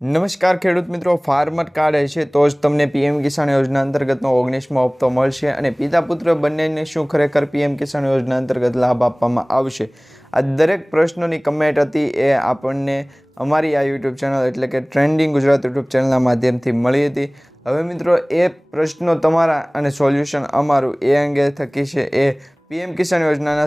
નમસ્કાર ખેડૂત મિત્રો ફાર્મર કાર્ડ હશે તો જ તમને પીએમ કિસાન યોજના અંતર્ગતનો ઓગણીસમો હપ્તો મળશે અને પિતા પુત્ર બંનેને શું ખરેખર પીએમ કિસાન યોજના અંતર્ગત લાભ આપવામાં આવશે? આ દરેક પ્રશ્નોની કમેન્ટ હતી એ આપણને અમારી આ યુટ્યુબ ચેનલ એટલે કે ટ્રેન્ડિંગ ગુજરાત યુટ્યુબ ચેનલના માધ્યમથી મળી હતી. હવે મિત્રો, એ પ્રશ્નો તમારા અને સોલ્યુશન અમારું એ અંગે થકી છે એ પીએમ કિસાન યોજનાના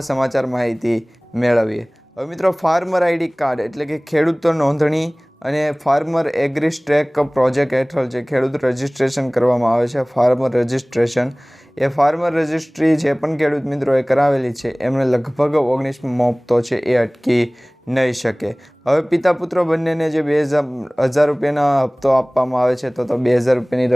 સમાચાર માહિતી મેળવીએ. હવે મિત્રો, ફાર્મર આઈડી કાર્ડ એટલે કે ખેડૂતો નોંધણી અને ફાર્મર એગ્રી સ્ટ્રેક પ્રોજેક્ટ હેઠળ જે ખેડૂત રજિસ્ટ્રેશન કરવામાં આવે છે, ફાર્મર રજિસ્ટ્રેશન, એ ફાર્મર રજિસ્ટ્રી જે પણ ખેડૂત મિત્રોએ કરાવેલી છે, એમને લગભગ ઓગણીસમો હપ્તો છે, એ અટકી નહીં શકે. હવે પિતા પુત્ર બંનેને જે બે હજાર હજાર રૂપિયાના હપ્તો આપવામાં આવે છે તો તો બે હજાર રૂપિયાની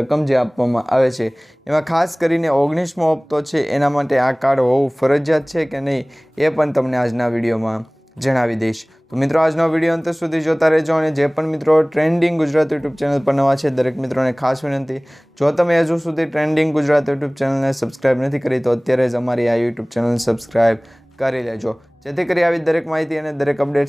રકમ જે આપવામાં આવે છે, એમાં ખાસ કરીને ઓગણીસમો હપ્તો છે, એના માટે આ કાર્ડ હોવું ફરજિયાત છે કે નહીં, એ પણ તમને આજના વિડીયોમાં જણાવી દઈશ. તો મિત્રો, આજનો વીડિયો અંત સુધી જોતા રહેજો અને જે પણ મિત્રો ટ્રેન્ડિંગ ગુજરાત યુટ્યુબ ચેનલ પર નવા છે, દરેક મિત્રોને ખાસ વિનંતી. જો તમે હજુ સુધી ટ્રેન્ડિંગ ગુજરાત યુટ્યુબ ચેનલને સબસ્ક્રાઇબ નથી કરી, તો અત્યારે જ અમારી આ યુટ્યુબ ચેનલ સબસ્ક્રાઇબ કરી લેજો. જેથી કરી આવી દરેક માહિતી અને દરેક અપડેટ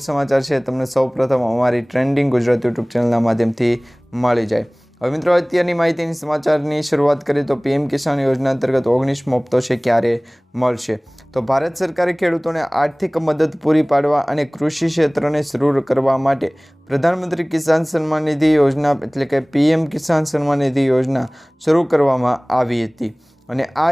સમાચાર છે તમને સૌપ્રથમ અમારી ટ્રેન્ડિંગ ગુજરાત યુટ્યુબ ચેનલના માધ્યમથી મળી જાય. હવે મિત્રો, અત્યારની માહિતીની સમાચારની શરૂઆત કરીએ તો પીએમ કિસાન યોજના અંતર્ગત ઓગણીસમો હપ્તો છે, ક્યારે મળશે? તો ભારત સરકારે ખેડૂતોને આર્થિક મદદ પૂરી પાડવા અને કૃષિ ક્ષેત્રને શરૂ કરવા માટે પ્રધાનમંત્રી કિસાન સન્માન નિધિ યોજના એટલે કે પીએમ કિસાન સન્માન નિધિ યોજના શરૂ કરવામાં આવી હતી. અને આ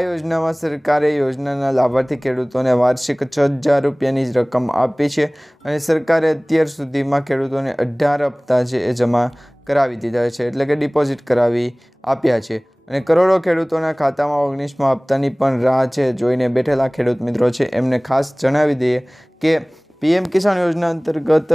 યોજનામાં સરકારે યોજનાના લાભાર્થી ખેડૂતોને વાર્ષિક છ હજાર રૂપિયાની રકમ આપી છે અને સરકારે અત્યાર સુધીમાં ખેડૂતોને અઢાર હપ્તા છે એ જમા કરાવી દીધા છે એટલે કે ડિપોઝિટ કરાવી આપ્યા છે. અને કરોડો ખેડૂતોના ખાતામાં ઓગણીસમા હપ્તાની પણ રાહ છે જોઈને બેઠેલા ખેડૂત મિત્રો છે, એમને ખાસ જણાવી દઈએ કે પીએમ કિસાન યોજના અંતર્ગત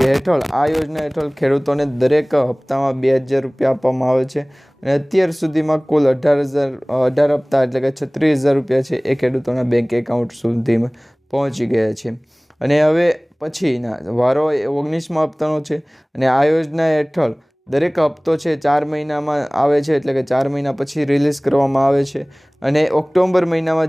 હેઠળ, આ યોજના હેઠળ ખેડૂતોને દરેક હપ્તામાં બે હજાર રૂપિયા આપવામાં આવે છે. અને અત્યાર સુધીમાં કુલ અઢાર હજાર અઢાર હપ્તા એટલે કે છત્રીસ હજાર રૂપિયા છે એ ખેડૂતોના બેંક એકાઉન્ટ સુધીમાં પહોંચી ગયા છે. અને હવે પછીના વારો ઓગણીસમા હપ્તાનો છે અને આ યોજના હેઠળ દરેક હપ્તો છે ચાર મહિનામાં આવે છે એટલે કે ચાર મહિના પછી રિલીઝ કરવામાં આવે છે અને ઓક્ટોબર મહિનામાં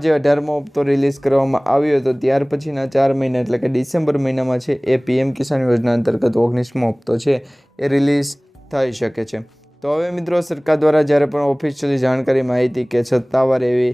જે અઢારમો હપ્તો રિલીઝ કરવામાં આવ્યો હતો ત્યાર પછીના ચાર મહિના એટલે કે ડિસેમ્બર મહિનામાં છે એ પીએમ કિસાન યોજના અંતર્ગત ઓગણીસમો હપ્તો છે એ રિલીઝ થઈ શકે છે. તો હવે મિત્રો સરકાર દ્વારા જ્યારે પણ ઓફિશિયલી જાણકારી માહિતી કે સત્તાવાર એવી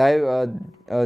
લાઈવ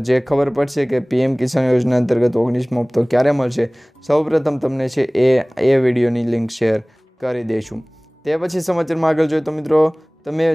જે ખબર પડશે કે પીએમ કિસાન યોજના અંતર્ગત ઓગણીસમો હપ્તો ક્યારે મળશે, સૌપ્રથમ તમને છે એ એ વિડીયોની લિંક શેર કરી દઈશું. તે પછી સમાચારમાં આગળ જોઈએ તો મિત્રો, તમે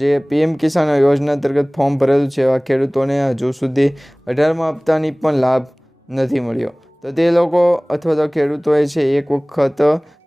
જે પીએમ કિસાન યોજના અંતર્ગત ફોર્મ ભરેલું છે એવા ખેડૂતોને હજુ સુધી અઢારમા હપ્તાની પણ લાભ નથી મળ્યો. તો તે લોકો અથવા તો ખેડૂતોએ છે એક વખત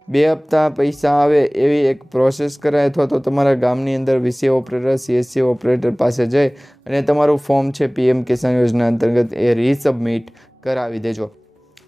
બે હપ્તા પૈસા આવે એવી એક પ્રોસેસ કરાય અથવા તો તમારા ગામની અંદર વીસી ઓપરેટર સીએસસી ઓપરેટર પાસે જઈ અને તમારું ફોર્મ છે પીએમ કિસાન યોજના અંતર્ગત એ રીસબમિટ કરાવી દેજો.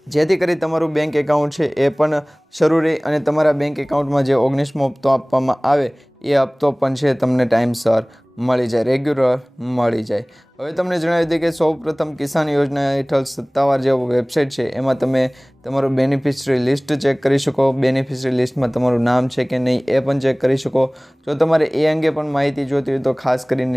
જેથી કરી તમારું બેંક એકાઉન્ટ છે એ પણ શરૂ રહે અને તમારા બેંક એકાઉન્ટમાં જે ઓગણીસમો હપ્તો આપવામાં આવે એ હપ્તો પણ છે તમને ટાઈમસર મળી જાય રેગ્યુલર મળી જાય. હવે તમને જણાવી દઈએ કે સૌપ્રથમ કિસાન યોજના હેઠળ સત્તાવાર જે વેબસાઇટ છે, એમાં તમે તમારું બેનિફિશરી લિસ્ટ ચેક કરી શકો. બેનિફિશરી લિસ્ટમાં તમારું નામ છે કે નહીં એ પણ ચેક કરી શકો. જો તમારે એ અંગે પણ માહિતી જોતી હોય તો ખાસ કરીને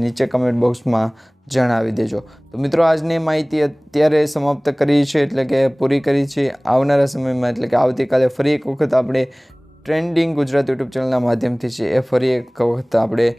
નીચે કમેન્ટ બોક્સમાં જણાવી દેજો. તો મિત્રો, આજની માહિતી અત્યારે સમાપ્ત કરી છે, એટલે કે પૂરી કરી છે આવનારા સમયમાં, એટલે કે આવતીકાલે ફરી એક વખત આપણે ટ્રેન્ડિંગ ગુજરાત યુટ્યુબ ચેનલના માધ્યમથી છે એ ફરી એક વખત આપણે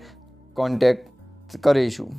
કોન્ટેક્ટ કરીશું.